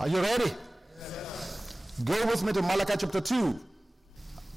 Are you ready? Go with me to Malachi chapter 2.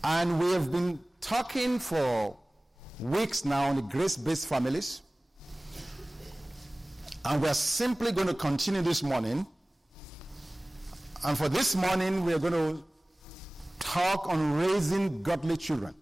And we have been talking for weeks now on the grace based families. And we are simply going to continue this morning. And for this morning, we are going to talk on raising godly children.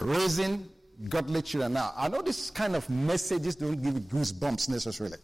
Raising godly children. Now, I know this kind of messages don't give you goosebumps necessarily.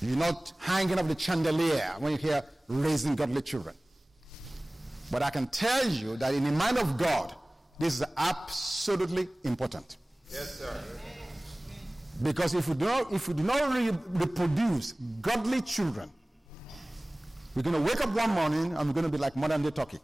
You're not hanging up the chandelier when you hear raising godly children. But I can tell you that in the mind of God, this is absolutely important. Yes, sir. Because if we do not, if we do not re- reproduce godly children, we're going to wake up one morning and we're going to be like modern day Turkey,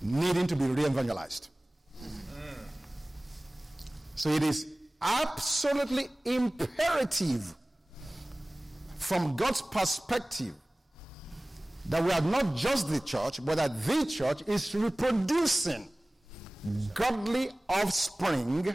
needing to be re evangelized. Mm. So it is absolutely imperative from God's perspective that we are not just the church, but that the church is reproducing godly offspring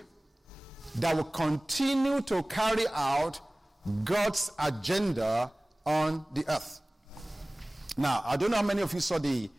that will continue to carry out God's agenda on the earth. Now, I don't know how many of you saw the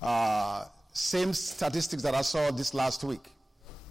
uh, same statistics that I saw this last week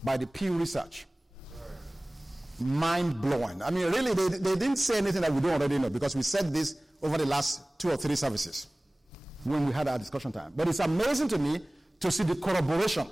by the Pew Research. Mind blowing. I mean, really, they, they didn't say anything that we don't already know because we said this over the last two or three services when we had our discussion time. But it's amazing to me to see the corroboration.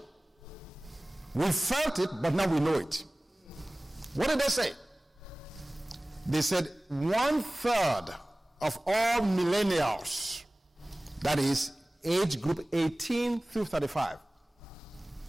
We felt it, but now we know it. What did they say? They said one third of all millennials, that is age group 18 through 35,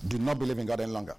do not believe in God any longer.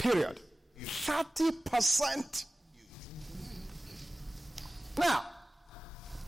Period. 30%. Now,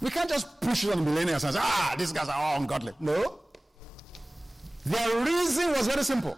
we can't just push it on millennials and say, ah, these guys are all ungodly. No. Their reason was very simple.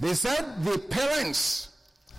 They said the parents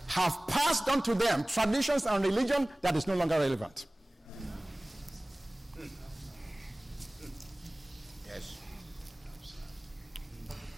have passed on to them traditions and religion that is no longer relevant. Yes.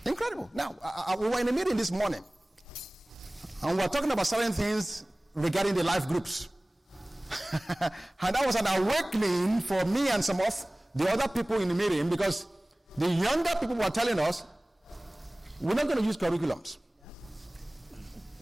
Incredible. Now, I, I, we were in a meeting this morning, and we were talking about certain things regarding the life groups. and that was an awakening for me and some of the other people in the meeting because the younger people were telling us, we're not going to use curriculums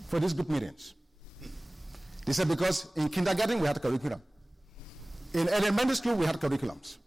for these group meetings. They said because in kindergarten we had curriculum. In elementary school we had curriculums.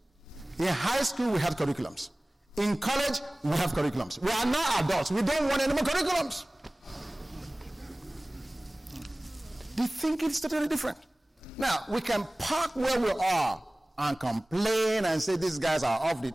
In high school we had curriculums. In college we have curriculums. We are now adults. We don't want any more curriculums. The thinking is totally different. Now we can park where we are and complain and say these guys are off the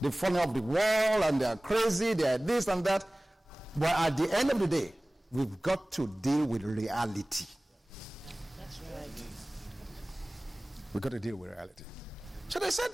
they falling off the wall and they are crazy, they are this and that. But at the end of the day, we've got to deal with reality. That's right. We've got to deal with reality. So they said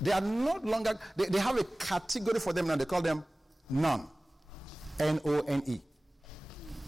they are no longer, they, they have a category for them now. They call them none. N O N E.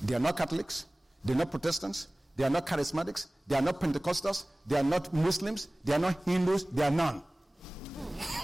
They are not Catholics. They're not Protestants. They are not charismatics. They are not Pentecostals. They are not Muslims. They are not Hindus. They are none.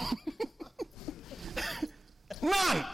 none.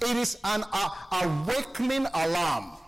It is an uh, awakening alarm.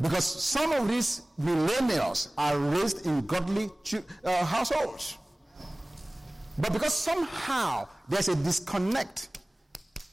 Because some of these millennials are raised in godly uh, households. But because somehow there's a disconnect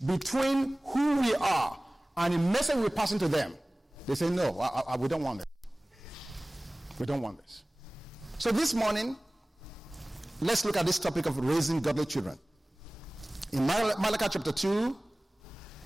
between who we are and the message we're passing to them, they say, no, I, I, we don't want this. We don't want this. So this morning, let's look at this topic of raising godly children. In Mal- Malachi chapter 2,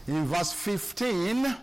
in verse 15,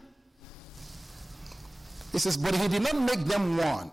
it says, But he did not make them one.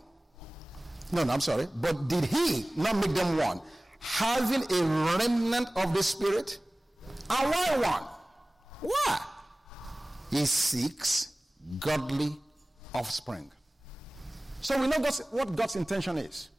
No, no, I'm sorry. But did he not make them one? Having a remnant of the Spirit? And why one? Why? He seeks godly offspring. So we know God's, what God's intention is.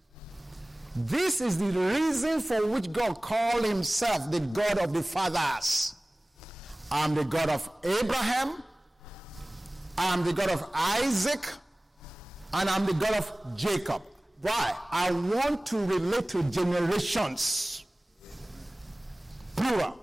This is the reason for which God called himself the God of the fathers. I'm the God of Abraham, I'm the God of Isaac, and I'm the God of Jacob. Why? I want to relate to generations. Plural.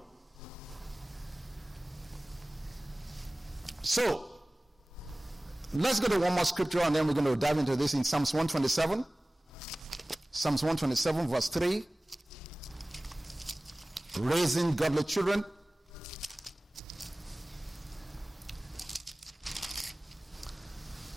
So, Let's go to one more scripture and then we're going to dive into this in Psalms 127. Psalms 127, verse 3. Raising godly children.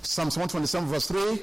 Psalms 127, verse 3.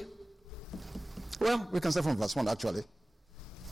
Well, we can start from verse 1 actually.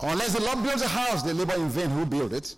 Unless the Lord builds a house, they labor in vain who build it.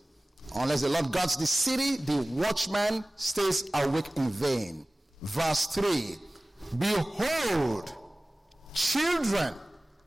Unless the Lord guards the city, the watchman stays awake in vain. Verse 3 Behold, children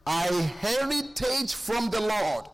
are a heritage from the Lord,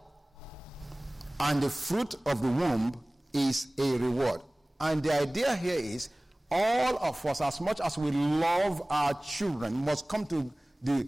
and the fruit of the womb is a reward. And the idea here is all of us, as much as we love our children, must come to the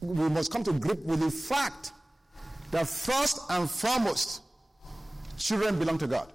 we must come to grip with the fact that first and foremost, children belong to God.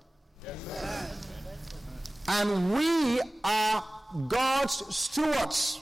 And we are God's stewards,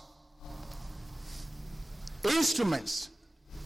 instruments,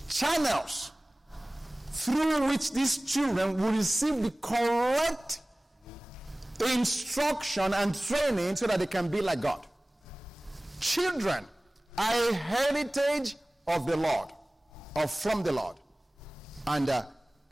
channels through which these children will receive the correct instruction and training so that they can be like God. Children are a heritage of the Lord, or from the Lord. And the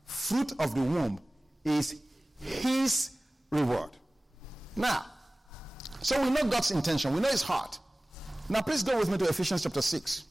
fruit of the womb is his reward. Now, so we know God's intention, we know his heart. Now, please go with me to Ephesians chapter 6.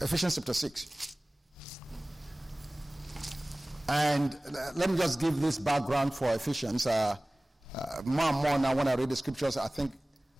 Ephesians chapter 6. And uh, let me just give this background for Ephesians. Uh, uh, more and more now, when I read the scriptures, I think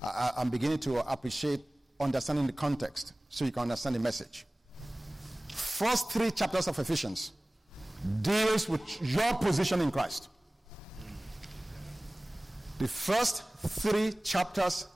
I, I'm beginning to appreciate understanding the context so you can understand the message. First three chapters of Ephesians deals with your position in Christ. The first three chapters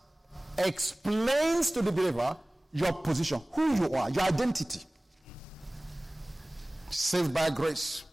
explains to the believer your position, who you are, your identity. Saved by grace.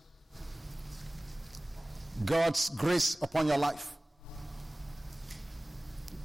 God's grace upon your life.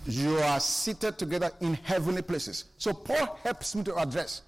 You are seated together in heavenly places. So Paul helps me to address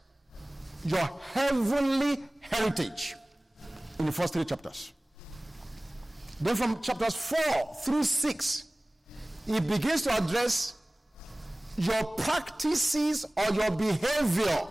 your heavenly heritage in the first three chapters. Then from chapters 4 through 6, he begins to address your practices or your behavior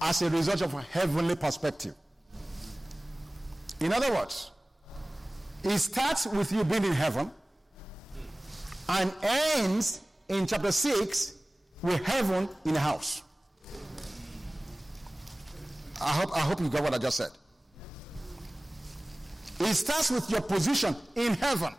as a result of a heavenly perspective. In other words, it starts with you being in heaven and ends in chapter 6 with heaven in a house. I hope, I hope you got what I just said. It starts with your position in heaven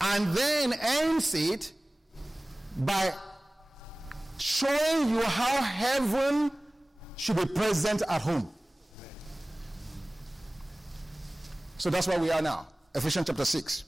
and then ends it by showing you how heaven should be present at home. So that's where we are now. Ephesians chapter 6.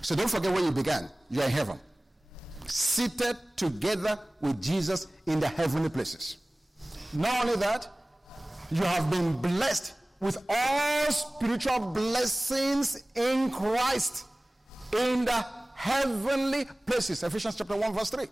So don't forget where you began. You are in heaven. Seated together with Jesus in the heavenly places. Not only that, you have been blessed with all spiritual blessings in Christ in the heavenly places. Ephesians chapter 1, verse 3.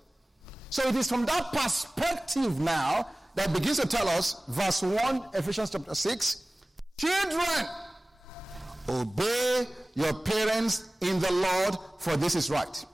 So it is from that perspective now that begins to tell us, verse 1, Ephesians chapter 6, children, obey your parents in the Lord, for this is right.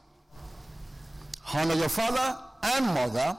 Honor your father and mother,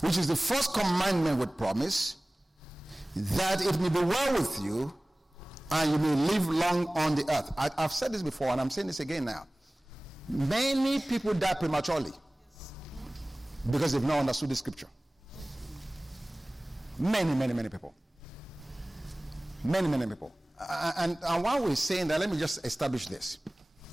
which is the first commandment with promise, that it may be well with you and you may live long on the earth. I, have said this before and I'm saying this again now. Many people die prematurely because they've not understood the scripture. Many, many, many people. Many, many people. And, and while we're saying that, let me just establish this.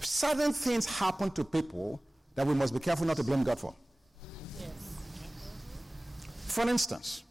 Certain things happen to people that we must be careful not to blame God for. For instance,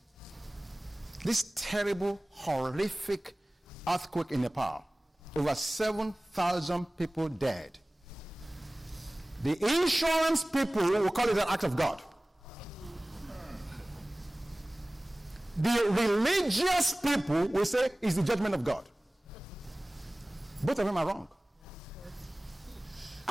this terrible, horrific earthquake in Nepal, over 7,000 people dead. The insurance people will call it an act of God. The religious people will say it's the judgment of God. Both of them are wrong.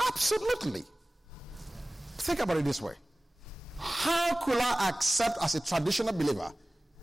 Absolutely. Think about it this way. How could I accept as a traditional believer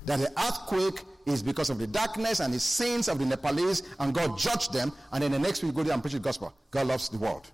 that the earthquake is because of the darkness and the sins of the Nepalese and God judged them and then the next week go there and preach the gospel? God loves the world.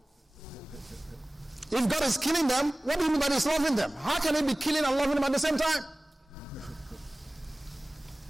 If God is killing them, what do you mean by He's loving them? How can He be killing and loving them at the same time?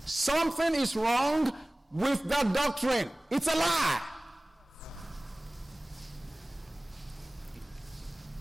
Something is wrong with that doctrine. It's a lie.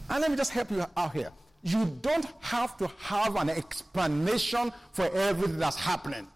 And let me just help you out here. You don't have to have an explanation for everything that's happening.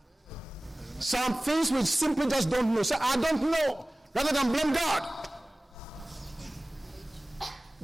Some things we simply just don't know. Say, I don't know, rather than blame God.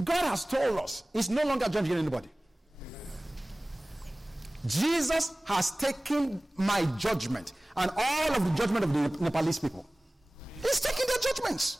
God has told us He's no longer judging anybody. Jesus has taken my judgment and all of the judgment of the Nepalese people. He's taking their judgments.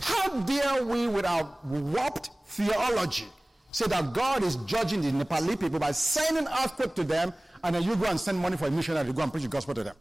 How dare we, with our warped theology, say that God is judging the Nepali people by sending earthquake to them, and then you go and send money for a missionary to go and preach the gospel to them?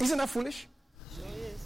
Isn't that foolish? Sure is.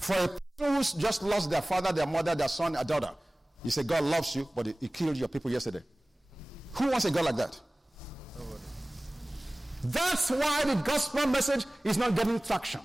For a person who's just lost their father, their mother, their son, their daughter, you say God loves you, but he killed your people yesterday. Who wants a God like that? That's why the gospel message is not getting traction.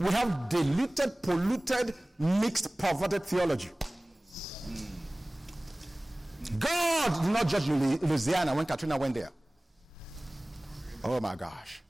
We have diluted, polluted, mixed, perverted theology. God did not judge Louisiana when Katrina went there. Oh my gosh.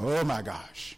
Oh my gosh.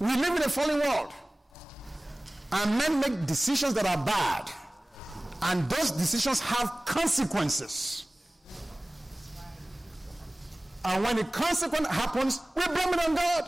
We live in a fallen world. And men make decisions that are bad. And those decisions have consequences. And when the consequence happens, we blame it on God.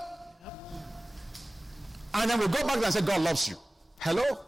And then we go back and say, God loves you. Hello?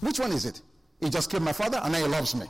Which one is it? He just killed my father and now he loves me.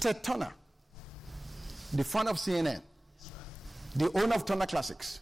Ted Turner, the founder of CNN, the owner of Turner Classics.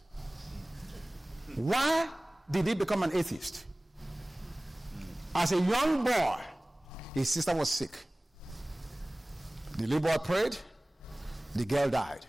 Why did he become an atheist? As a young boy, his sister was sick. The little boy prayed, the girl died.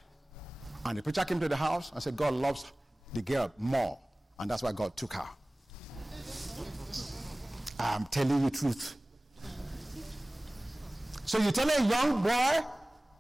And the preacher came to the house and said, God loves the girl more. And that's why God took her. I'm telling you truth. So you tell a young boy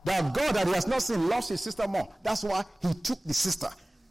that God that he has not seen loves his sister more. That's why he took the sister.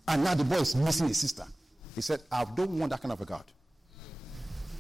And now the boy is missing his sister. He said, I don't want that kind of a God.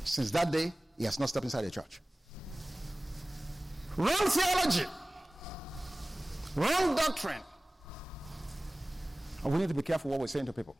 Since that day, he has not stepped inside a church. Wrong theology. Wrong doctrine. And we need to be careful what we're saying to people.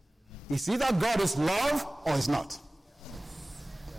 It's either God is love or he's not.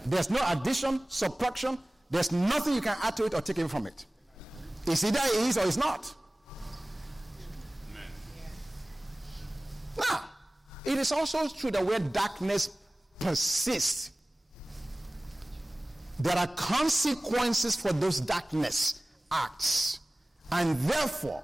There's no addition, subtraction. There's nothing you can add to it or take away from it. It's either he is or it's not. Now, it is also true that where darkness persists, there are consequences for those darkness acts. And therefore,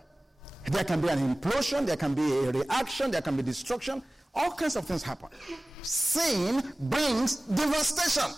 there can be an implosion, there can be a reaction, there can be destruction. All kinds of things happen. Sin brings devastation.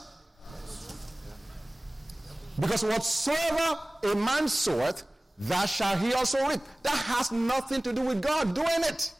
Because whatsoever a man soweth, that shall he also reap. That has nothing to do with God doing it.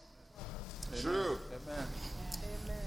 True. Amen. Amen.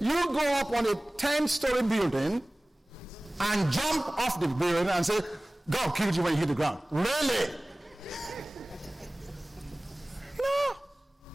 You go up on a 10 story building and jump off the building and say, God killed you when you hit the ground. Really? no.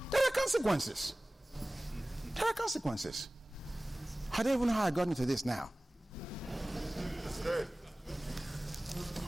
There are consequences. There are consequences. I don't even know how I got into this now.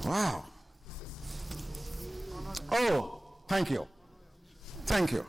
Wow. Oh, thank you. Thank you.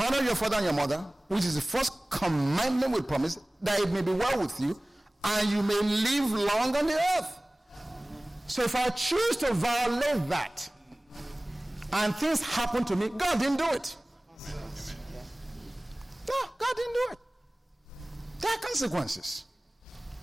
Honor your father and your mother, which is the first commandment with promise, that it may be well with you and you may live long on the earth. So if I choose to violate that and things happen to me, God didn't do it. No, God didn't do it. There are consequences.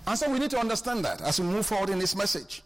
And so we need to understand that as we move forward in this message.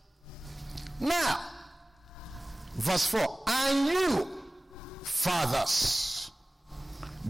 Now, verse 4 And you, fathers,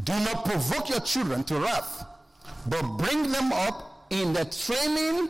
do not provoke your children to wrath, but bring them up in the training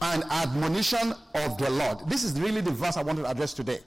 and admonition of the Lord. This is really the verse I want to address today.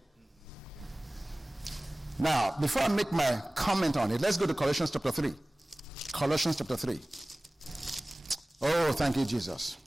Now, before I make my comment on it, let's go to Colossians chapter 3. Colossians chapter 3. Oh, thank you, Jesus.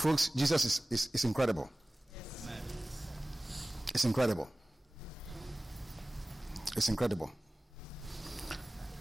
Folks, Jesus is, is, is incredible. It's incredible. It's incredible.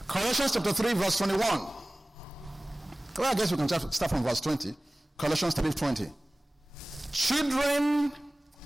Colossians chapter 3, verse 21. Well, I guess we can start from verse 20. Colossians 3:20. Children,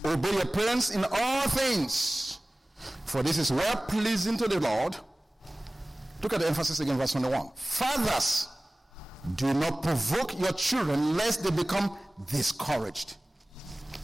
obey your parents in all things, for this is well pleasing to the Lord. Look at the emphasis again, verse 21. Fathers, do not provoke your children lest they become discouraged.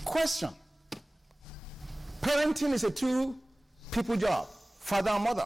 Question. Parenting is a two people job, father and mother.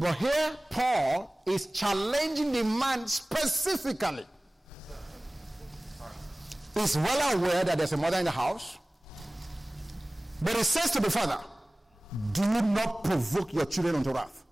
But here, Paul is challenging the man specifically. He's well aware that there's a mother in the house. But he says to the father, Do not provoke your children unto wrath.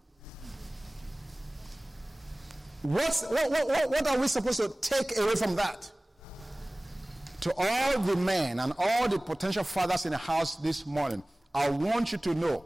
What's, what, what, what are we supposed to take away from that? To all the men and all the potential fathers in the house this morning, I want you to know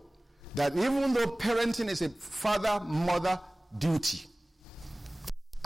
that even though parenting is a father mother duty,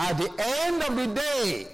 at the end of the day,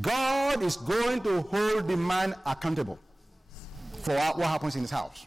God is going to hold the man accountable for what happens in his house.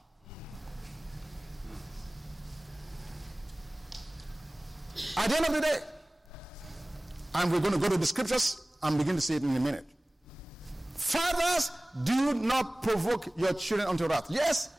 At the end of the day, and we're going to go to the scriptures and begin to see it in a minute. Fathers, do not provoke your children unto wrath. Yes,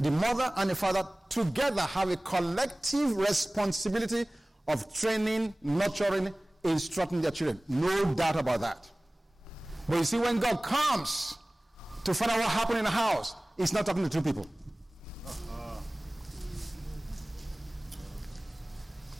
the mother and the father together have a collective responsibility of training, nurturing, instructing their children. No doubt about that. But you see, when God comes to find out what happened in the house, He's not talking to two people.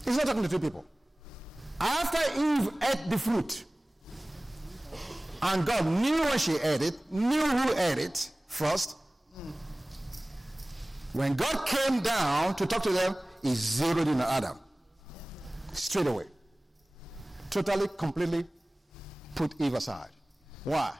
He's not talking to two people. After Eve ate the fruit, and God knew when she ate it, knew who ate it first, when God came down to talk to them, he zeroed in on Adam. Straight away. Totally, completely put Eve aside. Why?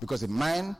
Because the man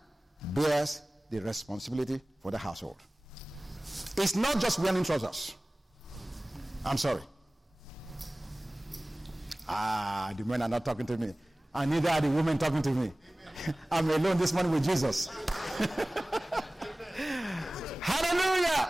bears the responsibility for the household. It's not just wearing trousers. I'm sorry. Ah, the men are not talking to me. And neither are the women talking to me. I'm alone this morning with Jesus. Hallelujah.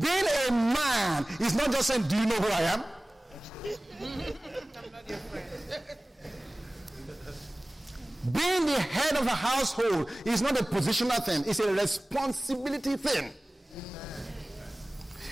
Being a man is not just saying, Do you know who I am? Being the head of a household is not a positional thing, it's a responsibility thing.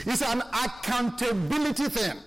It's an accountability thing.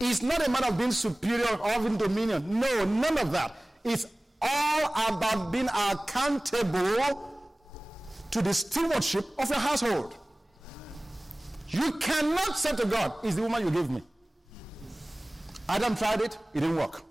It's not a matter of being superior or having dominion. No, none of that. It's all about being accountable to the stewardship of your household. You cannot say to God, Is the woman you gave me. Adam tried it, it didn't work.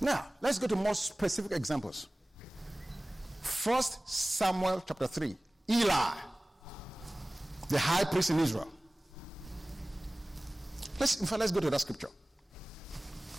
Now, let's go to more specific examples. First Samuel chapter 3. Eli, the high priest in Israel. Let's, in fact, let's go to that scripture.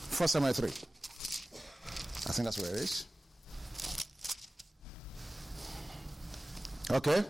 First Samuel 3. I think that's where it is. Okay.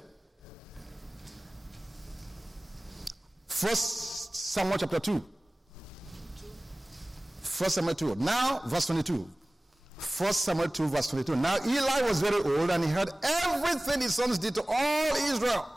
First Samuel chapter 2. First Samuel 2. Now, verse 22. First Samuel 2, verse 22. Now Eli was very old and he heard everything his sons did to all Israel.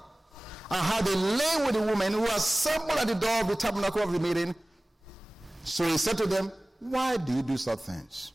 And how they lay with the woman who assembled at the door of the tabernacle of the meeting. So he said to them, Why do you do such things?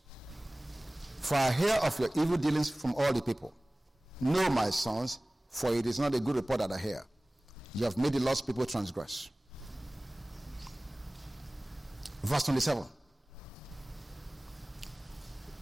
For I hear of your evil dealings from all the people. No, my sons, for it is not a good report that I hear. You have made the lost people transgress. Verse 27.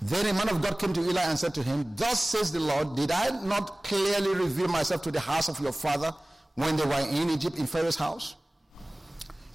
Then a man of God came to Eli and said to him, Thus says the Lord, Did I not clearly reveal myself to the house of your father when they were in Egypt in Pharaoh's house?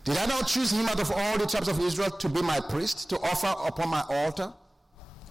Did I not choose him out of all the tribes of Israel to be my priest, to offer upon my altar?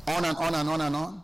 On and on and on and on.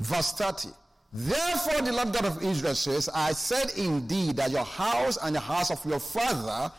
Verse 30. Therefore, the Lord God of Israel says, I said indeed that your house and the house of your father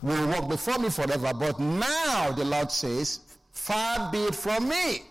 will walk before me forever. But now the Lord says, Far be it from me.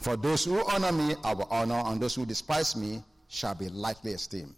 For those who honor me, I will honor, and those who despise me shall be lightly esteemed.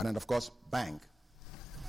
And then, of course, bang.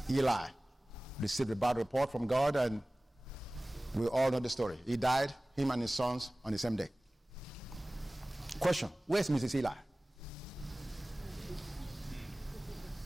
Eli received a bad report from God, and we all know the story. He died, him and his sons, on the same day. Question Where's Mrs. Eli?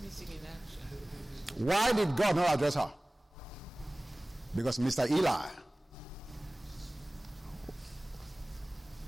Missing in action. Why did God not address her? Because Mr. Eli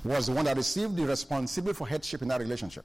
was the one that received the responsibility for headship in that relationship.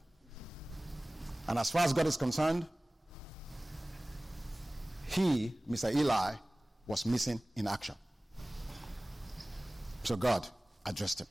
And as far as God is concerned, he, Mr. Eli, was missing in action. So God addressed him.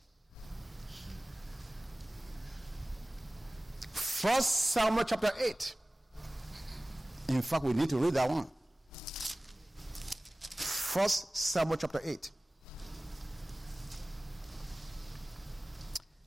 First Samuel chapter 8. In fact, we need to read that one. First Samuel chapter 8.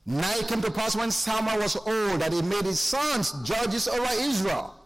Now it came to pass when Samuel was old that he made his sons judges over Israel.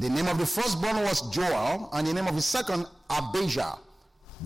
The name of the firstborn was Joel, and the name of the second, Abijah.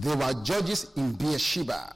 They were judges in Beersheba.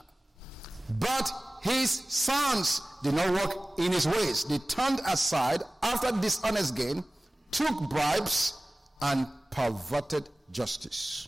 But his sons did not walk in his ways. They turned aside after dishonest gain, took bribes, and perverted justice.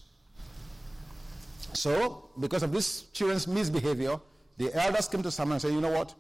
So, because of this children's misbehavior, the elders came to Samuel and said, You know what?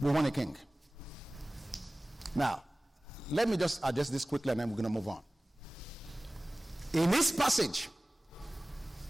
We want a king. Now, let me just address this quickly and then we're going to move on. In this passage,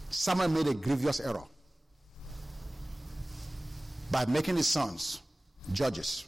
Samuel made a grievous error by making his sons judges.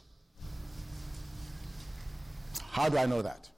How do I know that?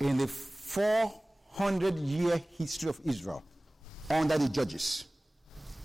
In the 400 year history of Israel, under the judges,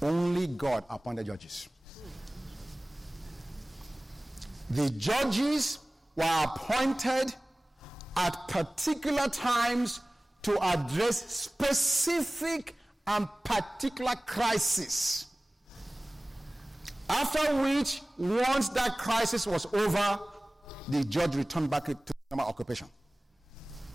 only God appointed judges. The judges were appointed at particular times to address specific and particular crises. After which, once that crisis was over, the judge returned back to normal occupation.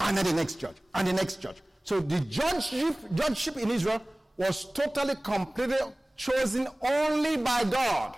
And then the next judge, and the next judge. So the judgeship, judgeship in Israel was totally, completely chosen only by God.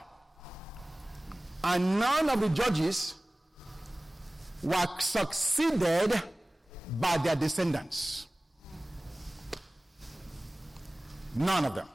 And none of the judges were succeeded by their descendants. None of them.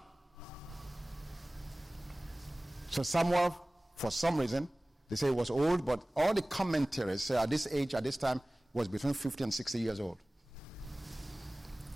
So Samuel, for some reason, they say he was old, but all the commentaries say at this age, at this time, was between 50 and 60 years old.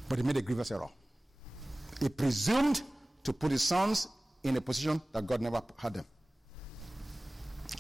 But he made a grievous error. He presumed to put his sons in a position that God never had them.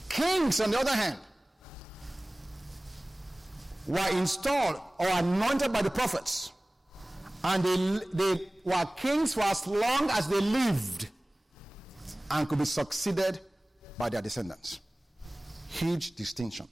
Kings, on the other hand, were installed or anointed by the prophets. And they, they were kings for as long as they lived and could be succeeded by their descendants. Huge distinction.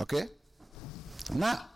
Okay? Now,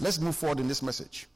let's move forward in this message.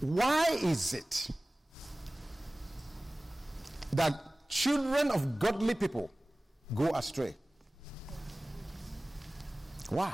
Why is it that children of godly people go astray? Why?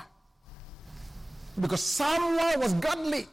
Because Samuel was godly.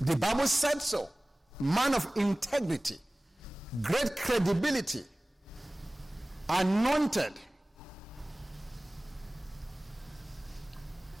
The Bible said so. Man of integrity, great credibility, anointed.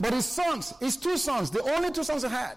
But his sons, his two sons, the only two sons he had,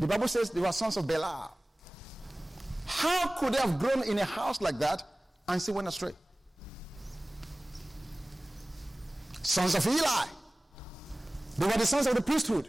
the Bible says they were sons of Belial. How could they have grown in a house like that and still went astray? Sons of Eli. They were the sons of the priesthood.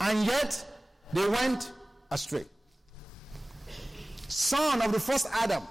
And yet they went astray. Son of the first Adam.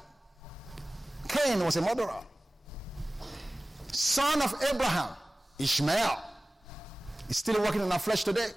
Cain was a murderer. Son of Abraham, Ishmael, is still working in our flesh today.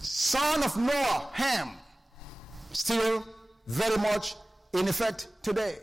Son of Noah, Ham, still very much in effect today.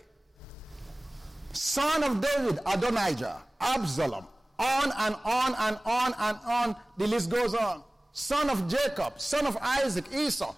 Son of David, Adonijah, Absalom, on and on and on and on, the list goes on. Son of Jacob, son of Isaac, Esau.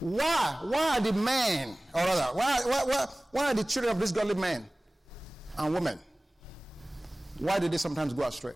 Why? Why are the men, or rather, why, why, why, why are the children of these godly men and women? Why do they sometimes go astray?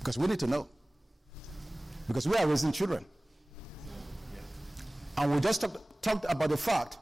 Because we need to know. Because we are raising children. And we just talk, talked about the fact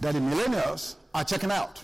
that the millennials are checking out.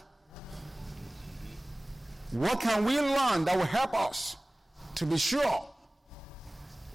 What can we learn that will help us to be sure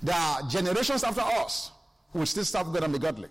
that generations after us will still serve God and be godly?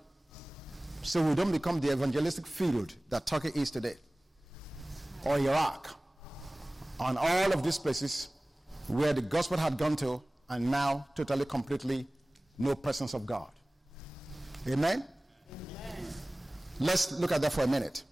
So we don't become the evangelistic field that Turkey is today, or Iraq, and all of these places where the gospel had gone to and now totally, completely no presence of God. Amen? Amen? Let's look at that for a minute.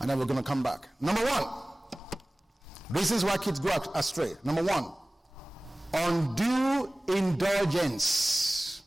And then we're going to come back. Number one, reasons why kids go astray. Number one, undue indulgence.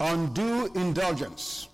Undue indulgence.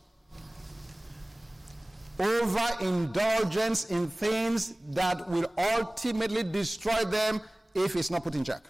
Overindulgence in things that will ultimately destroy them if it's not put in check.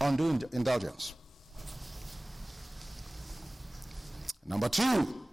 Undue indulgence. Number two.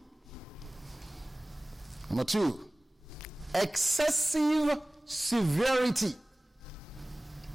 Number two. Excessive severity.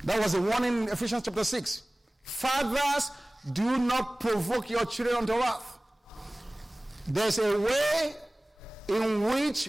That was a warning in Ephesians chapter 6. Fathers, do not provoke your children unto wrath. There's a way in which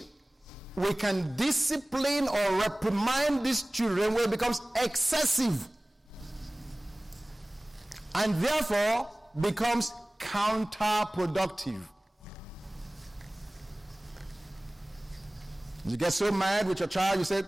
we can discipline or reprimand these children where it becomes excessive and therefore becomes counterproductive. You get so mad with your child, you said,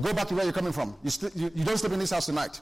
Go back to where you're coming from. You, st- you, you don't sleep in this house tonight.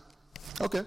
Okay.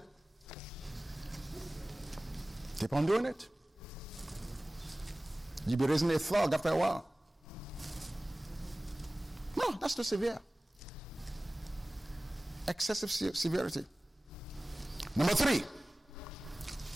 Keep on doing it. You'll be raising a thug after a while. No, that's too severe. Excessive se- severity. Number three,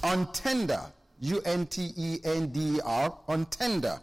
untender, U N T E N D E R, untender,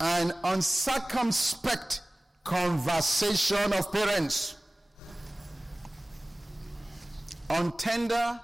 and uncircumspect conversation of parents. Untender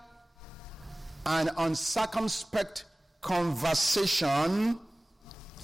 and uncircumspect conversation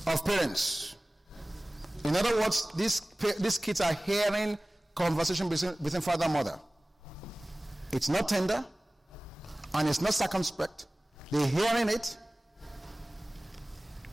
of parents. In other words, these, these kids are hearing conversation between, between father and mother. It's not tender and it's not circumspect. They're hearing it.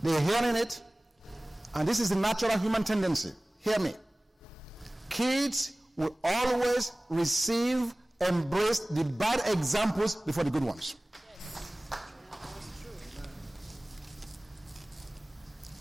They're hearing it. And this is the natural human tendency. Hear me. Kids will always receive, embrace the bad examples before the good ones.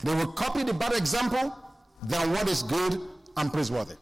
They will copy the bad example than what is good and praiseworthy.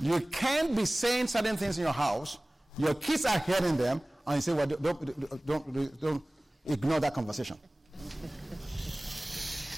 You can't be saying certain things in your house, your kids are hearing them, and you say, well, don't, don't, don't, don't ignore that conversation.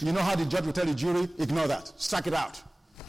You know how the judge will tell the jury, ignore that, strike it out.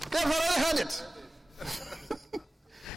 They've already heard it.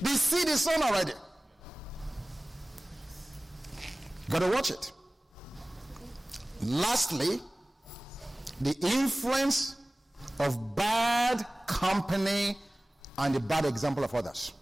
they see the son already. Got to watch it. Lastly, the influence of bad company and the bad example of others.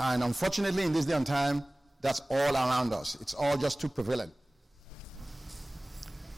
And unfortunately, in this day and time, that's all around us. It's all just too prevalent.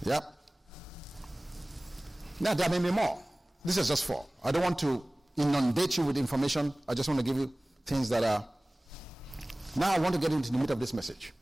Yep. Now, there may be more. This is just four. I don't want to inundate you with information. I just want to give you things that are. Now, I want to get into the meat of this message.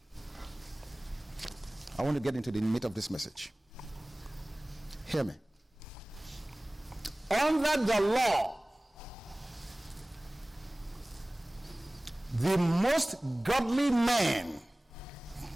I want to get into the meat of this message. Hear me. Under the law, the most godly man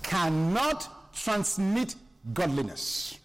cannot transmit godliness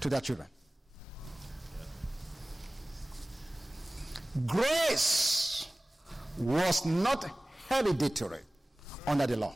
to their children. Grace was not hereditary under the law.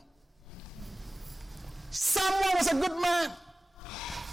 Someone was a good man,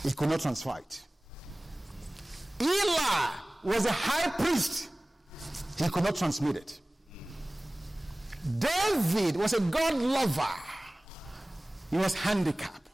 he could not transfer it. Eli was a high priest, he could not transmit it. David was a God lover, he was handicapped.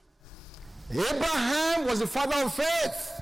Abraham was the father of faith.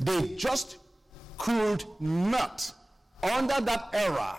They just could not, under that era,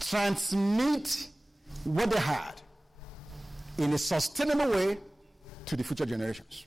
transmit what they had in a sustainable way to the future generations.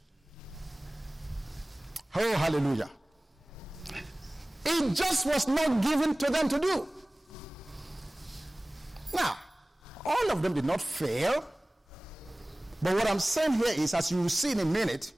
Oh, hallelujah. It just was not given to them to do. Now, all of them did not fail. But what I'm saying here is, as you will see in a minute,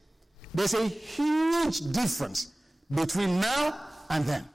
there's a huge difference between now and then.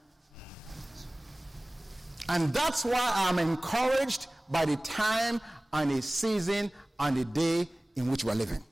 And that's why I'm encouraged by the time and the season and the day in which we're living.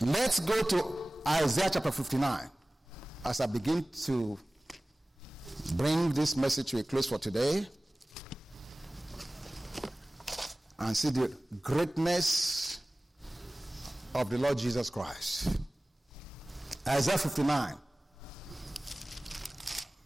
Let's go to Isaiah chapter 59. as I begin to bring this message to a close for today and see the greatness of the Lord Jesus Christ. Isaiah 59,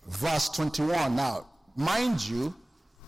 verse 21. Now, mind you,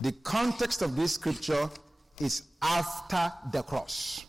the context of this scripture is after the cross.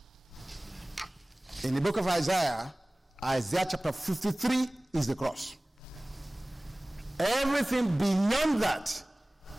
In the book of Isaiah, Isaiah chapter 53 is the cross. Everything beyond that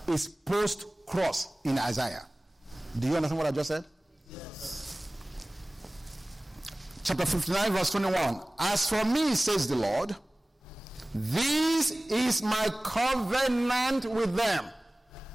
is post cross in Isaiah. Do you understand what I just said? Yes. Chapter 59, verse 21. As for me, says the Lord, this is my covenant with them.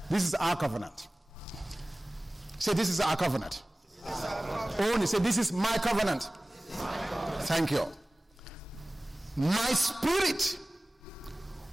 This is our covenant. Say, this is our covenant. Only say, this is my covenant. Thank you. My spirit,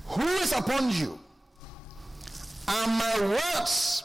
who is upon you, and my words,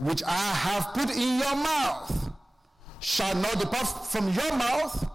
which I have put in your mouth, shall not depart from your mouth,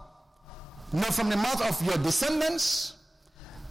nor from the mouth of your descendants,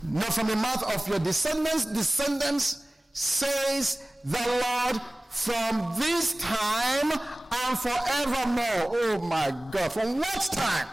nor from the mouth of your descendants' descendants, says the Lord, from this time and forevermore. Oh my God, from what time?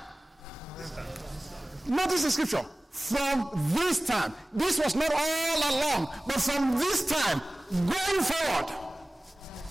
Notice the scripture. From this time. This was not all along, but from this time going forward.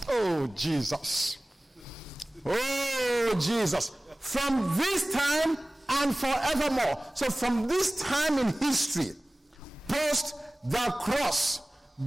Oh, Jesus. Oh, Jesus. From this time and forevermore. So, from this time in history, post the cross,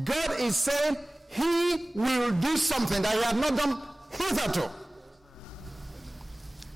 God is saying He will do something that He had not done hitherto.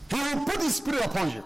He will put His Spirit upon you.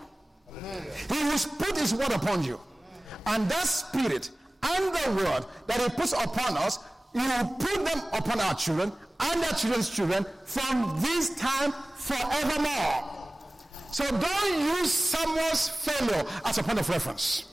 He will put His word upon you. And that Spirit and the word that He puts upon us, He will put them upon our children and their children's children from this time forevermore. So don't use someone's failure as a point of reference.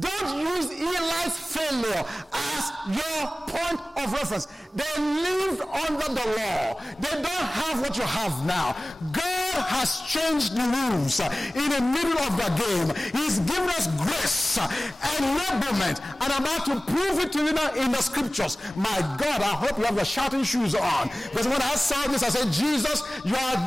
Don't use Eli's failure as your point of reference. They lived under the law. They don't have what you have now. God has changed the rules in the middle of the game. He's given us grace enablement. And I'm about to prove it to you now in the scriptures. My God, I hope you have your shouting shoes on. Because when I saw this, I said, Jesus, you are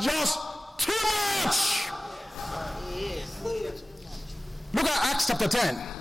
just too much. Look at Acts chapter 10.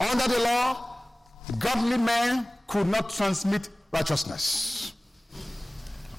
Under the law, godly men could not transmit righteousness.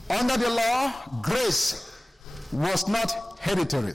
Under the law, grace was not hereditary.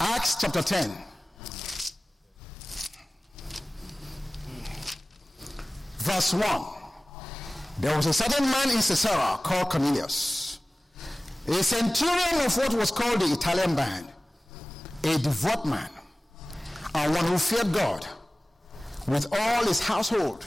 Acts chapter 10. Verse 1. There was a certain man in Caesarea called Cornelius, a centurion of what was called the Italian band, a devout man, and one who feared God with all his household,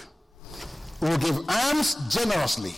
who gave alms generously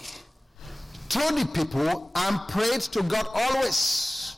to the people and prayed to God always.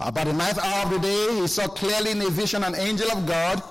About the ninth hour of the day, he saw clearly in a vision an angel of God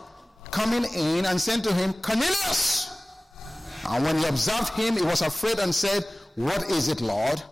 coming in and saying to him, Cornelius! And when he observed him, he was afraid and said, What is it, Lord?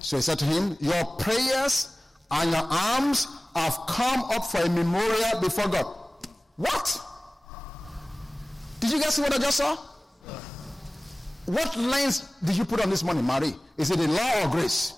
So he said to him, Your prayers and your alms have come up for a memorial before God. What? Did you guys see what I just saw? What lens did you put on this money, Mary? Is it a law or grace?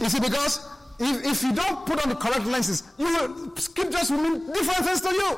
Is it because if, if you don't put on the correct lenses, you will, scriptures will mean different things to you.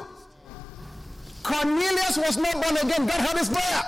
Cornelius was not born again. God heard his prayer.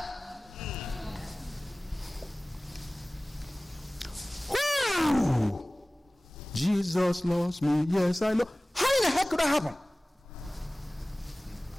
Jesus loves me. Yes, I know. How in the heck could that happen?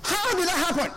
How did that happen?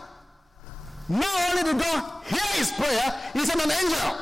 Not only did God hear his prayer, he sent an angel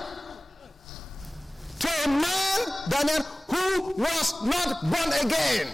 to a man, Daniel, who was not born again.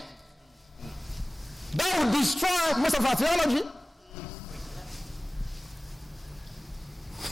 That would destroy most of our theology.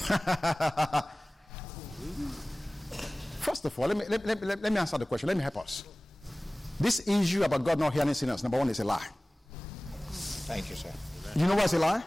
First of all, let me, let, let, let, let me answer the question. Let me help us. This issue about God not hearing sinners, number one, is a lie. Thank you, sir. You know why it's a lie?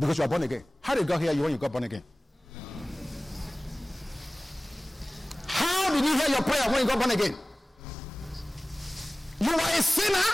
Because you are born again. How did God hear you when you got born again? How did you hear your prayer when you got born again? You were a sinner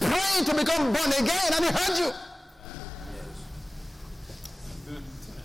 prayed to become born again and he heard you.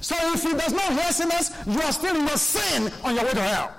So if he does not hear sinners, you are still in your sin on your way to hell.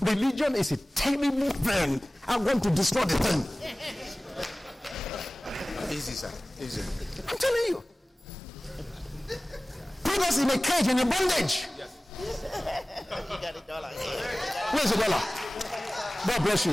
Religion is a terrible thing. I want to destroy the thing. Easy, sir. Easy. I'm telling you. Put us in a cage in a bondage. Dollar. Where's the dollar? God bless you.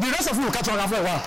The rest of you will catch on after a while.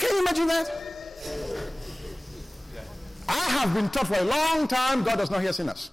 Can you imagine that? I have been taught for a long time God does not hear sinners.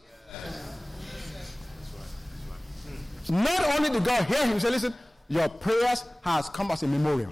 Not only did God hear him say, listen, your prayers has come as a memorial.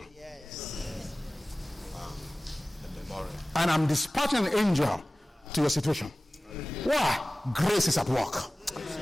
And I'm dispatching an angel to your situation. Why? Grace is at work.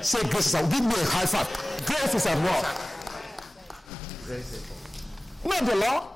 Say grace is at work. Give me a high five. Grace is at work. Not the law.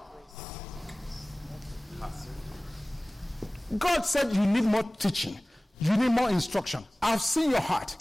God said you need more teaching. You need more instruction. I've seen your heart.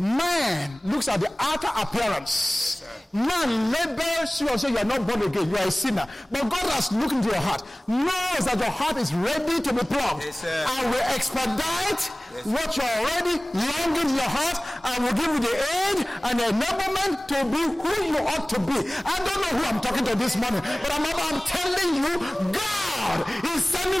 Man looks at the outer appearance. Man labels you and says you are not born again. You are a sinner. But God has looked into your heart, knows that your heart is ready to be plugged, Yes, and will expedite what you're already longing in your heart, and will give you the aid and the enablement to be who you ought to be. I don't know who I'm talking to this morning, but I'm, I'm telling you, God is sending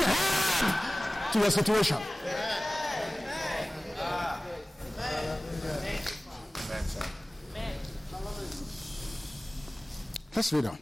help to your situation. Amen, sir. Let's read on.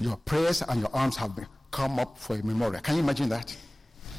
Your prayers and your alms have been come up for a memorial. Can you imagine that?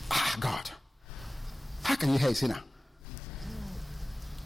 Ah, God. How can you hear a sinner?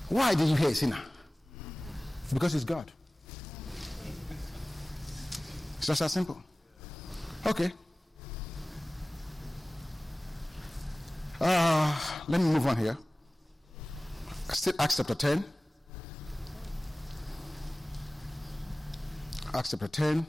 Why did you hear a sinner? Because it's God. It's just that simple. Okay. Uh, let me move on here. Still Acts chapter 10. Acts chapter 10.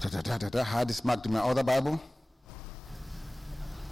Da, da, da, da, da. I had this marked in my other Bible.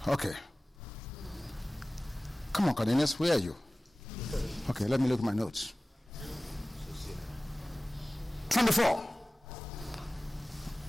Okay. Come on, Cornelius, where are you? Okay, let me look at my notes. 24.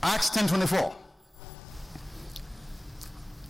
Acts 10 24.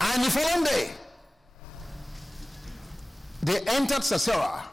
And the following day, they entered Caesarea.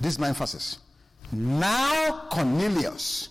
This is my emphasis. Now Cornelius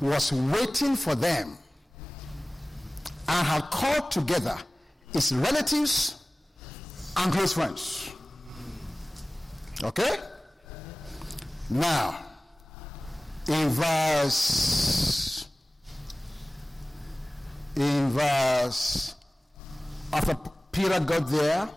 was waiting for them and had called together his relatives and close friends. Okay? Now, in verse, in verse, after Peter got there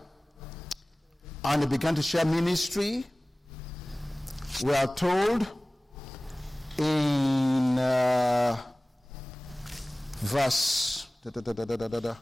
and he began to share ministry, we are told in uh, verse da, da, da,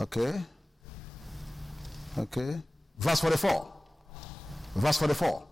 okay. Okay. Verse 44 verse 44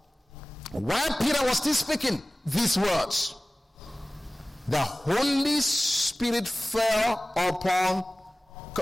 while peter was still speaking these words the holy spirit fell upon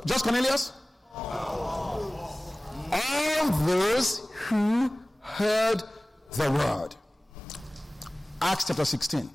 just cornelius? All those who heard the word Acts chapter 16.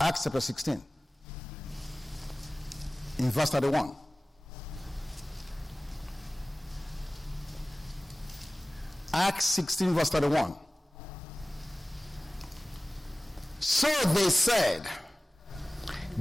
Acts chapter 16. In verse 31. Acts 16, verse 31. So they said,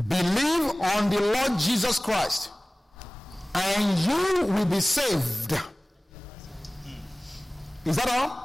Believe on the Lord Jesus Christ, and you will be saved. Is that all?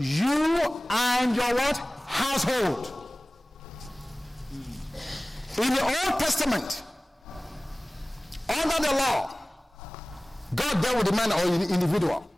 You and your what? Household. In the old testament under the law god dealt with the man or the individual.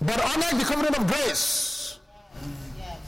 But under the covenant of grace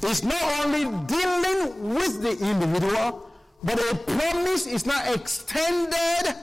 it's not only dealing with the individual but a promise is now extended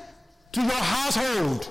to your household.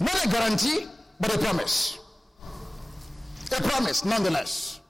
Not a guarantee but a promise. A promise, nonetheless.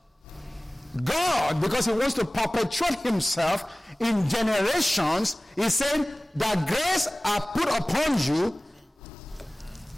God, because He wants to perpetuate Himself in generations, is saying that grace I put upon you,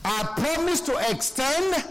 I promise to extend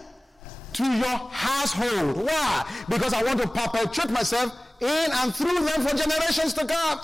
to your household. Why? Because I want to perpetuate myself in and through them for generations to come.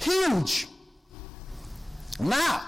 Huge. Now,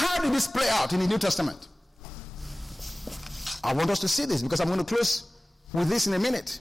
how did this play out in the New Testament? I want us to see this because I'm going to close with this in a minute.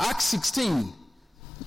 Acts 16.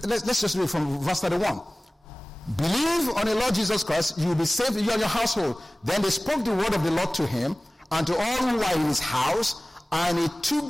Let's, let's just read from verse 31. Believe on the Lord Jesus Christ, you will be saved, you and your household. Then they spoke the word of the Lord to him and to all who were in his house, and he took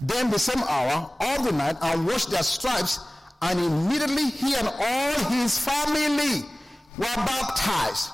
them the same hour, all the night, and washed their stripes, and immediately he and all his family were baptized.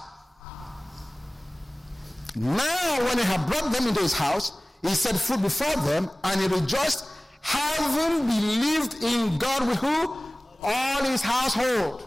Now, when he had brought them into his house, he set food before them, and he rejoiced, having believed in God with who? All his household.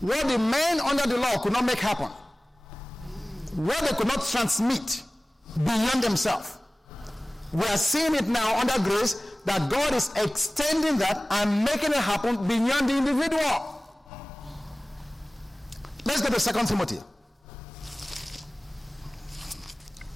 What the men under the law could not make happen, what they could not transmit beyond themselves. We are seeing it now under grace that God is extending that and making it happen beyond the individual. Let's go to 2 Timothy.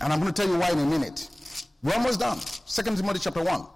And I'm going to tell you why in a minute. We're almost done. Second Timothy chapter 1.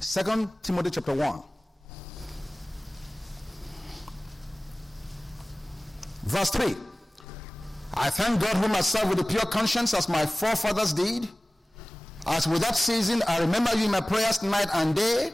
Second Timothy chapter 1. Verse 3. I thank God whom I serve with a pure conscience as my forefathers did. As without ceasing, I remember you in my prayers night and day,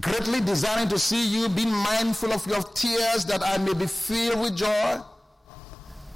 greatly desiring to see you, being mindful of your tears, that I may be filled with joy.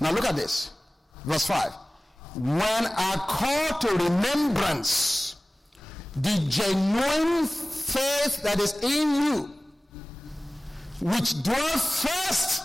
Now look at this. Verse 5. When I call to remembrance the genuine faith that is in you, which dwelt first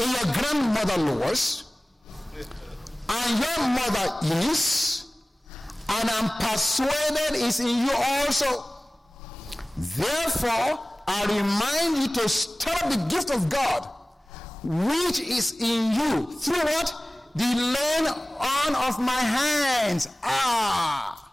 in your grandmother Lois and your mother Eunice, and I'm persuaded is in you also. Therefore, I remind you to stir up the gift of God, which is in you, through what? The laying on of my hands. Ah!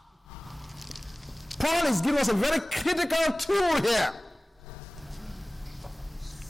Paul is giving us a very critical tool here.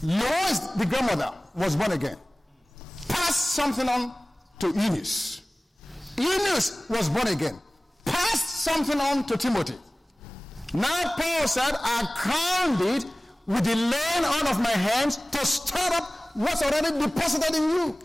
Lois, the grandmother, was born again. Passed something on to Eunice. Eunice was born again. Passed something on to Timothy. Now Paul said, I crowned it with the laying on of my hands to stir up what's already deposited in you.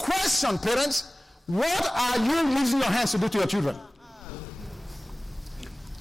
Question, parents, what are you using your hands to do to your children?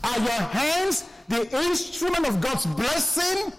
Are your hands the instrument of God's blessing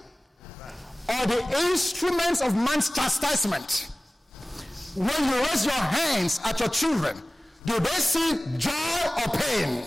or the instruments of man's chastisement? When you raise your hands at your children, do they see joy or pain?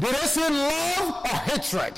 Do they see love or hatred?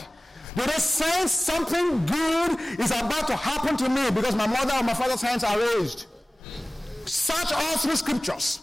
Do they sense something good is about to happen to me because my mother or my father's hands are raised? Search all through scriptures.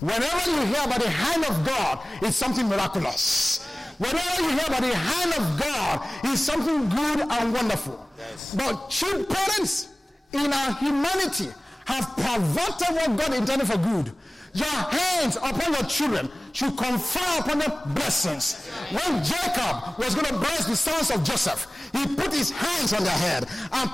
Whenever you hear about the hand of God, it's something miraculous. Whenever you hear about the hand of God, it's something good and wonderful. Yes. But cheap parents in our humanity have perverted what God intended for good. Your hands upon your children should confer upon them blessings. When Jacob was going to bless the sons of Joseph, he put his hands on their head and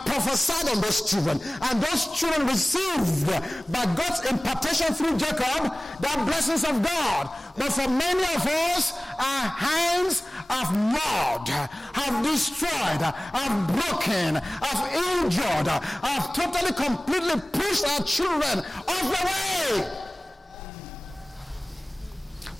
prophesied on those children. And those children received by God's impartation through Jacob the blessings of God. But for many of us, our hands have gnawed, have destroyed, have broken, have injured, have totally, completely pushed our children off the way.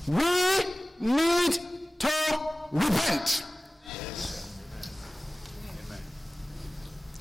We need to repent.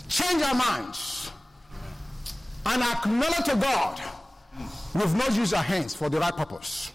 Change our minds and acknowledge to God we've not used our hands for the right purpose.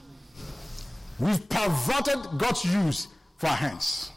We've perverted God's use for our hands.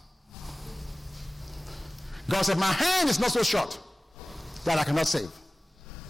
God said, My hand is not so short that I cannot save.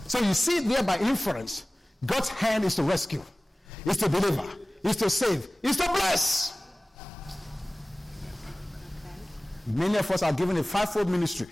So you see there by inference, God's hand is to rescue, is to deliver, is to save, is to bless. Many of us are given a fivefold ministry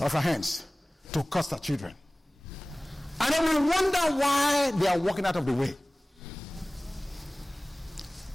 of our hands to cost our children. And then we wonder why they are walking out of the way.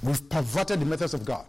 We've perverted the methods of God.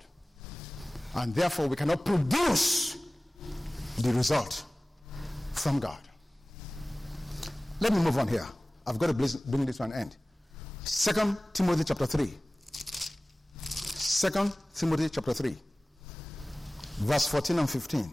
And therefore, we cannot produce the result from God. Let me move on here. I've got to bring this to an end. Second Timothy chapter 3. Second Timothy chapter 3. Verse 14 and 15.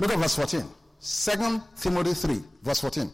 Look at verse 14. Second Timothy 3, verse 14.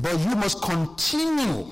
But you must continue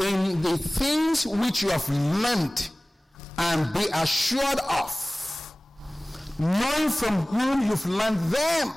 in the things which you have learned and be assured of, knowing from whom you've learned them,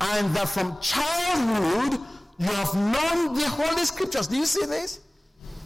and that from childhood you have known the Holy Scriptures. Do you see this?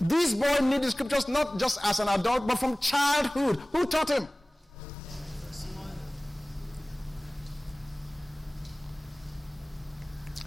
This boy knew the Scriptures not just as an adult, but from childhood. Who taught him?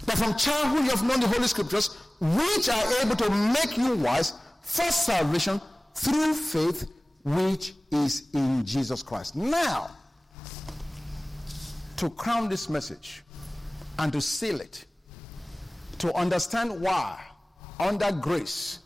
That from childhood you have known the Holy Scriptures, which are able to make you wise for salvation through faith which is in Jesus Christ. Now, to crown this message and to seal it, to understand why, under grace,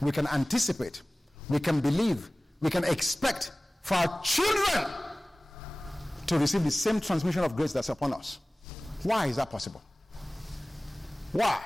we can anticipate, we can believe, we can expect for our children to receive the same transmission of grace that's upon us. Why is that possible? Why?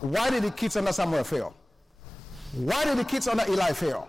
Why did the kids under Samuel fail? Why did the kids under Eli fail?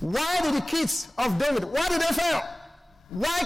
Why did the kids of David, why did they fail? Why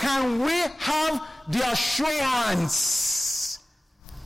can we have the assurance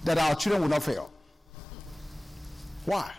that our children will not fail? Why?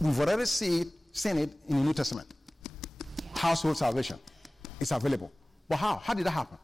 We've already see seen it in the New Testament. Household salvation is available. But how? How did that happen?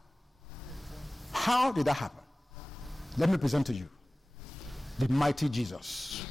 How did that happen? Let me present to you the mighty Jesus,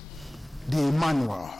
the Emmanuel,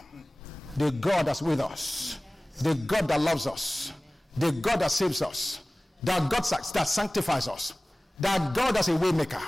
the God that's with us, the God that loves us, the God that saves us, that God that sanctifies us, that God as a waymaker,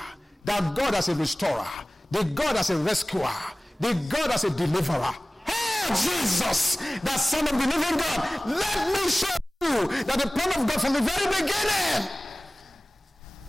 that God as a restorer, the God as a rescuer, the God as a deliverer. Hey, Jesus, the Son of the living God, let me show you that the plan of God from the very beginning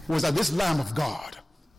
was that this Lamb of God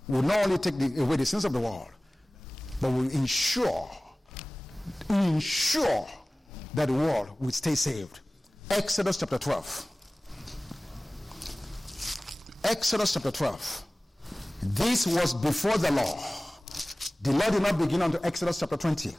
will not only take the, away the sins of the world, but will ensure, ensure that the world will stay saved. Exodus chapter 12. Exodus chapter 12. This was before the law. The law did not begin until Exodus chapter 20.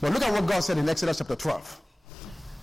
But look at what God said in Exodus chapter 12.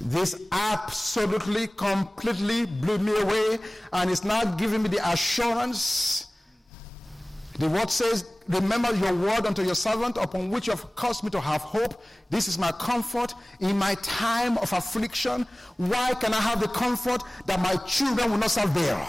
This absolutely, completely blew me away, and it's now giving me the assurance. The word says, Remember your word unto your servant, upon which you have caused me to have hope. This is my comfort in my time of affliction. Why can I have the comfort that my children will not serve there?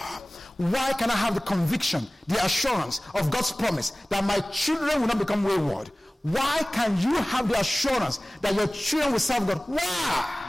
Why can I have the conviction, the assurance of God's promise that my children will not become wayward? Why can you have the assurance that your children will serve God? Why?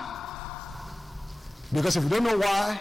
Because if you don't know why,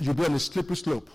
you'll be on a slippery slope.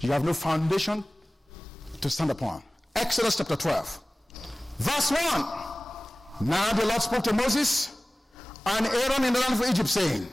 You have no foundation to stand upon. Exodus chapter 12, verse 1. Now the Lord spoke to Moses and Aaron in the land of Egypt, saying,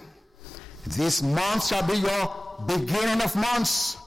This month shall be your beginning of months.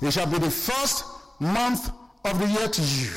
It shall be the first month of the year to you.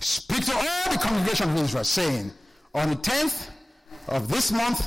Speak to all the congregation of Israel, saying, On the tenth of this month,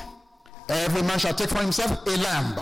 every man shall take for himself a lamb,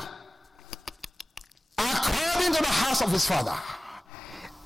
according to the house of his father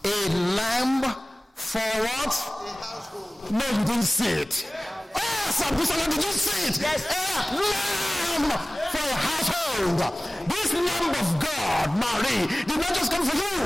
a lamb for what? No, you didn't see it. Oh, Sabusala, did you see it? Yes. A lamb for a household. This lamb of God, Marie, did not just come for you.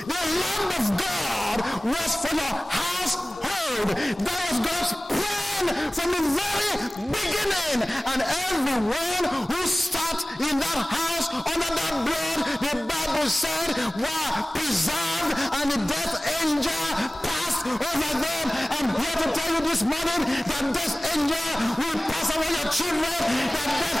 The lamb of God was for your household. That was God's plan from the very beginning. And everyone who sat in that house under that blood, the Bible said, were preserved and the death angel passed over them. I'm here to tell you this morning that death angel will pass over your children. That death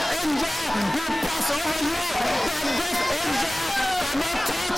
angel will pass over you. That death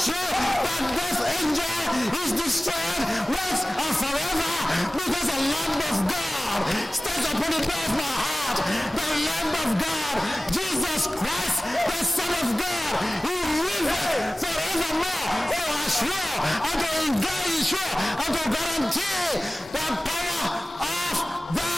sure that death angel is destroyed once and forever because the Lamb of God stands upon the door of my heart. The Lamb of God, Jesus Christ, the Son of God, He lives forevermore. Oh, I swear, I can guarantee, I can guarantee the power of the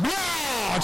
blood.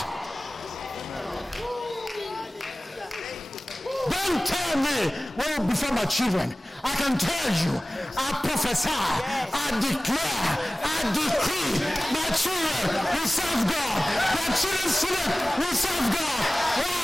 Don't tell me, what will befall my children, I can tell you, I prophesy, I declare, I decree, my children will serve God. My children's children will serve God. Why?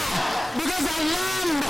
Because I Lamb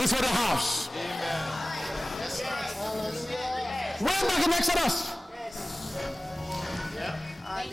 is for the house. Way back in Exodus.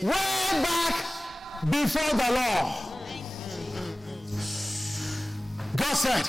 Way back before the law. God said,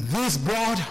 This blood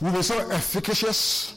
will be so efficacious,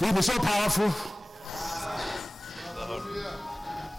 will be so powerful.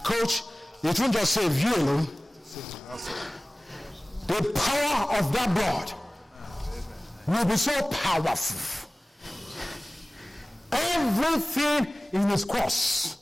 Coach, it won't just save you alone. The power of that blood will be so powerful. Everything in its course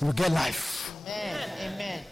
will get life. Amen. Amen.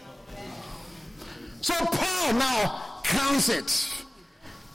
So Paul now counts it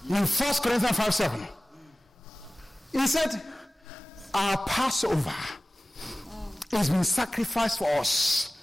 in 1 Corinthians 5 7. He said, Our Passover has been sacrificed for us.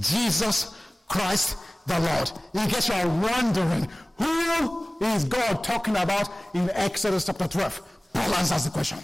Jesus Christ the Lord. In case you are wondering, who is God talking about in Exodus chapter 12? Paul answers the question.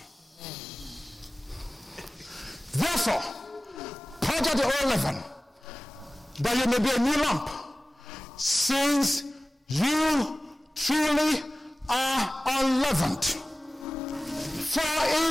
Therefore, purge the old leaven, that you may be a new lump, since you truly are unleavened. For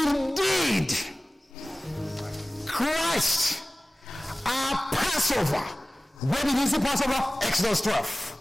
indeed, Christ, our Passover, when did he say Passover? Exodus 12.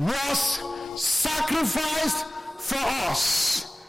Was sacrificed for us.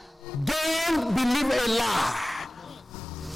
Don't believe a lie.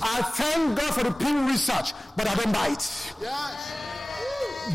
I thank God for the Pew Research, but I don't buy it.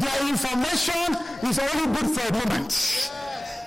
Their information is only good for a moment.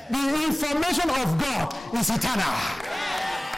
The information of God is eternal.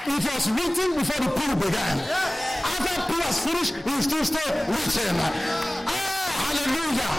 It was written before the pool began. After pool was finished, it still stay written. Oh, ah, hallelujah.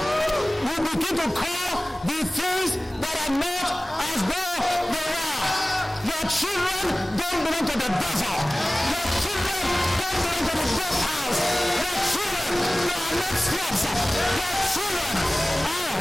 We begin to call the things that are not as though they are. Your children don't belong to the devil. Your children don't belong to the death house. Your children, they are not slaves. Your children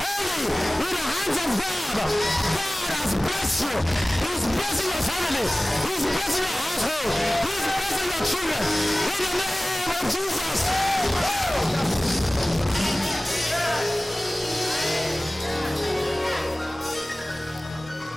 holy in the hands of God. God has blessed you. He's blessing your family. He's blessing your household. He's blessing your children. In the name of Jesus.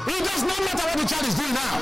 It does not matter what the child is doing now.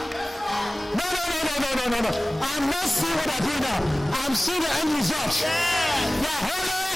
No, no, no, no, no, no, no, no. I'm not seeing what they're doing now. I'm seeing the end result. They're holy.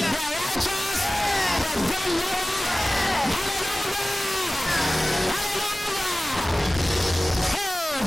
They're righteous.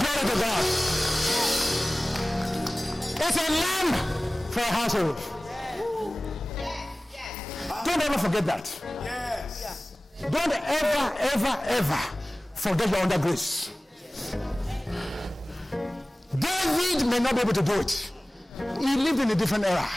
Glory to God. It's a lamb for a household. Don't ever forget that. Don't ever, ever, ever forget you're under grace. David may not be able to do it. He lived in a different era.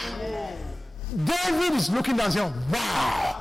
David is looking down saying, Wow,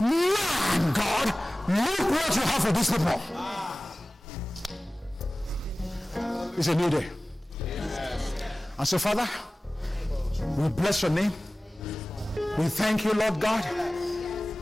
man, God, look what you have for these people. It's a new day. And so, Father, we bless your name. We thank you, Lord God.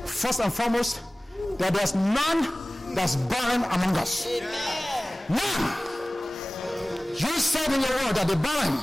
First and foremost, that there's none that's barren among us. None. You said in your word that the barren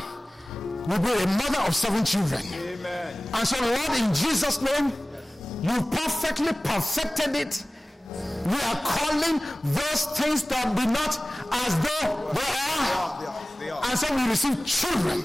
will be a mother of seven children. And so, Lord, in Jesus' name, you perfectly perfected it. We are calling those things that be not as though they are. And so we receive children.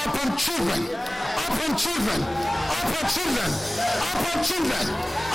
Upon children, upon children, upon children, upon children,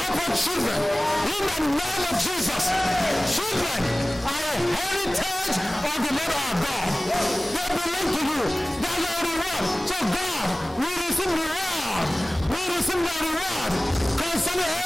upon children. In the name of Jesus, children are a heritage of the Lord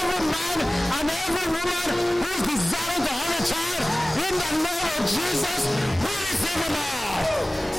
every man and every woman who is desiring to have a child. In the name of Jesus, we receive it all.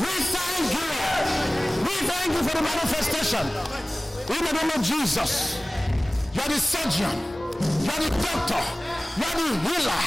We thank you. We thank you for the manifestation. In the name of Jesus, you are the surgeon. You are the doctor. You are the healer.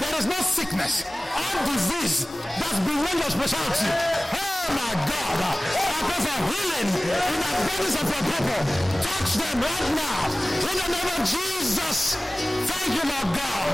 There is no sickness or disease that's beyond your specialty. Oh my God. I pray for healing in the bodies of your people. Touch them right now. In the name of Jesus. Thank you, Lord God,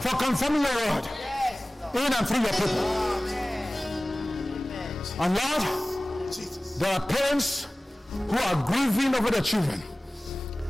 for confirming your word in and through your people. And Lord, there are parents who are grieving over their children.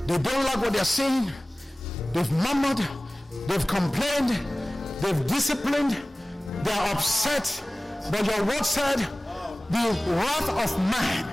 They don't like what they're saying. They've murmured. They've complained. They've disciplined. They're upset. But your word said, the wrath of man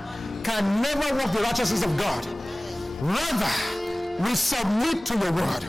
can never work the righteousness of God. Rather, we submit to your word.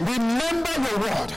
Remember your word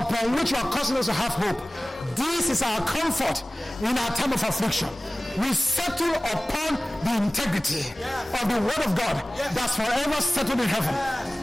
upon which you are causing us to have hope. This is our comfort in our time of affliction. We settle upon the integrity of the word of God that's forever settled in heaven.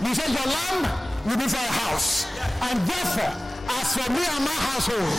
You said your lamb will be for a house. And therefore, as for me and my household,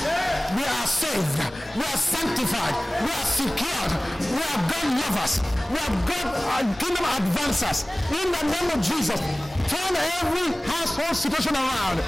we are saved, we are sanctified, we are secured, we are God lovers, we are God uh, kingdom advancers. In the name of Jesus, turn every household situation around.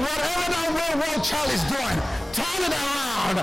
Whatever that wayward child is doing, turn it around,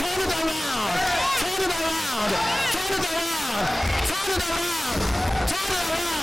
turn it around, turn it around, turn it around, turn it around, turn it around. By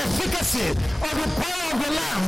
efficacy of the power of the Lamb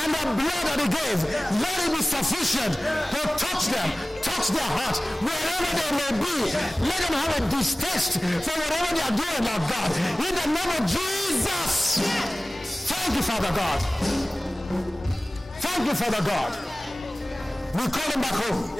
and the blood that he gave, let it be sufficient to touch them, touch their hearts, wherever they may be. Let them have a distaste for whatever they are doing, Lord God. In the name of Jesus. Thank you, Father God. Thank you, Father God. We call them back home.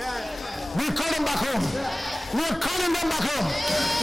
We call them back home. We're calling them back home.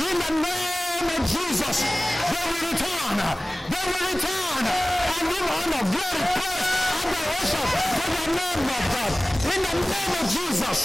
In the name of Jesus, they will return. They will return and give honor, glory, praise, adoration to the name of God. In the name of Jesus.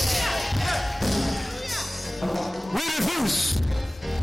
We refuse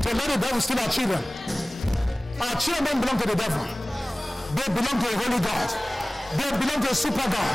to let the devil steal our children. Our children don't belong to the devil. They belong to a holy God. They belong to a super God.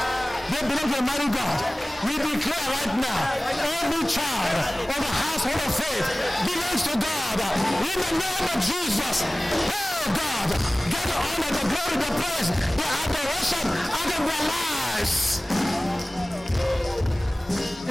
They belong to a mighty God. We declare right now, every child of the household of faith belongs to God. In the name of Jesus. Oh God, get the honor, the glory, the praise, the adoration out of their lives.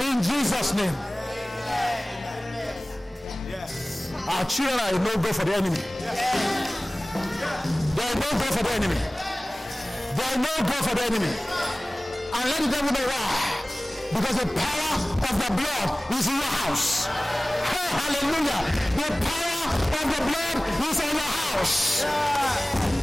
In Jesus' name. Our children are no-go for the enemy. They are no go for the enemy. They are no go for the enemy. And let the devil know why. Because the power of the blood is in your house. Hallelujah. The power of the blood is in your house.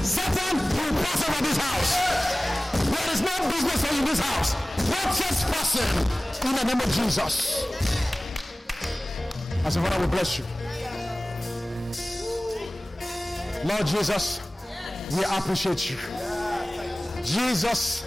Satan will pass over this house. There is no business for you in this house. Not just person. In the name of Jesus. I say, Father, we bless you. Lord Jesus, we appreciate you. Jesus,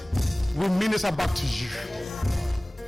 we minister back to you.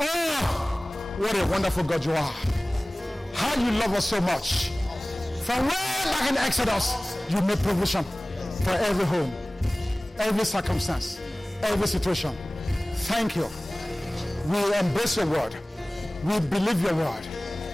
Oh, what a wonderful God you are. How you love us so much. From way back in Exodus, you made provision for every home, every circumstance, every situation. Thank you. We embrace your word. We believe your word.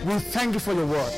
We thank you for your word.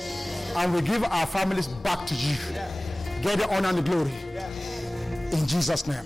And we give our families back to you. Get the honor and the glory. In Jesus' name.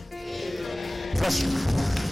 Bless you.